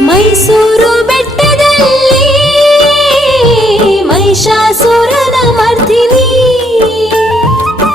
ಮೈಸೂರು ಬೆಟ್ಟದಲ್ಲಿ, ಮಹಿಷಾಸುರನ ಮರ್ದಿನಿ.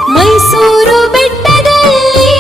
ಮೈಸೂರು ಬೆಟ್ಟದಲ್ಲಿ,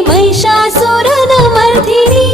ಮಹಿಷಾಸುರನ ಮರ್ದಿನಿ.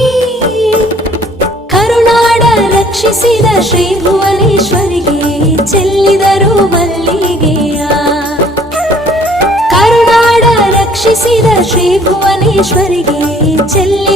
ಕರುನಾಡ ರಕ್ಷಿಸಿದ ಶ್ರೀ ಭುವನೇಶ್ವರಿಗೆ, ಚೆಲ್ಲಿದರು ಮಲ್ಲಿಗೆಯ. ಕರುನಾಡ ರಕ್ಷಿಸಿದ ಶ್ರೀ ಭುವನೇಶ್ವರಿಗೆ ಚೆಲ್ಲಿದ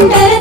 கண்டது